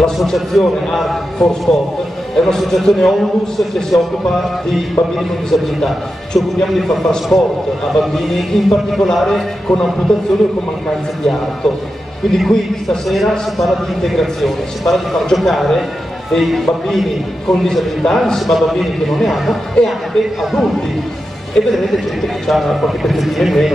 l'associazione Art for Sport è un'associazione onlus che si occupa di bambini con disabilità. Ci occupiamo di far fare sport a bambini, in particolare con amputazioni o con mancanze di arto. Quindi qui stasera si parla di integrazione, si parla di far giocare dei bambini con disabilità insieme a bambini che non ne hanno e anche adulti e vedrete gente che ha qualche pezzettino in meno,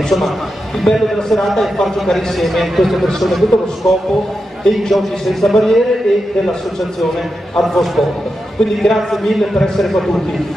insomma il bello della serata è far giocare insieme queste persone, è lo scopo dei giochi senza barriere e dell'associazione Arvo Sport. Quindi grazie mille per essere qua tutti.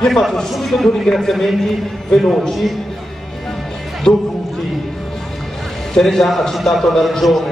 Io faccio subito due ringraziamenti veloci, dovuti. Teresa ha citato la regione,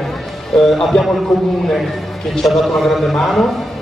eh, abbiamo il comune che ci ha dato una grande mano,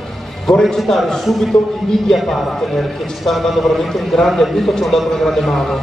Vorrei citare subito i media partner che ci stanno dando veramente un grande aiuto, ci hanno dato una grande mano.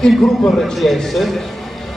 Il gruppo RCS,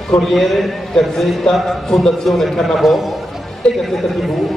Corriere, Gazzetta, Fondazione Cannavò e Gazzetta TV,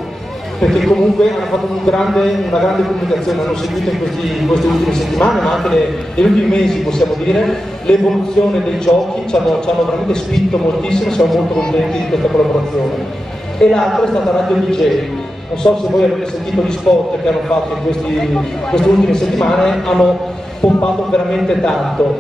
perché comunque hanno fatto un grande, una grande comunicazione, hanno seguito in, questi, in, queste ultime settimane, ma anche negli ultimi mesi possiamo dire, l'evoluzione dei giochi, ci hanno, ci hanno veramente spinto moltissimo, siamo molto contenti di questa collaborazione. E l'altra è stata Radio DJ, non so se voi avete sentito gli spot che hanno fatto in questi, queste ultime settimane, hanno pompato veramente tanto,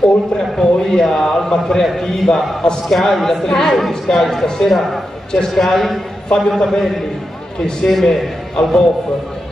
oltre a poi a Alma Creativa, a Sky, la televisione di Sky, stasera c'è Sky, Fabio Tabelli che insieme al BOF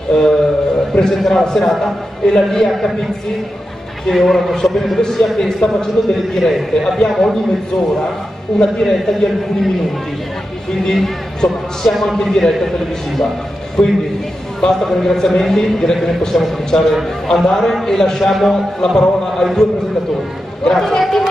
eh, presenterà la serata e la Lia Capizzi che ora non so bene dove sia, che sta facendo delle dirette. Abbiamo ogni mezz'ora una diretta di alcuni minuti, quindi insomma siamo anche in diretta televisiva. Quindi basta con i ringraziamenti, direi che noi possiamo cominciare ad andare e lasciamo la parola ai due presentatori. Grazie.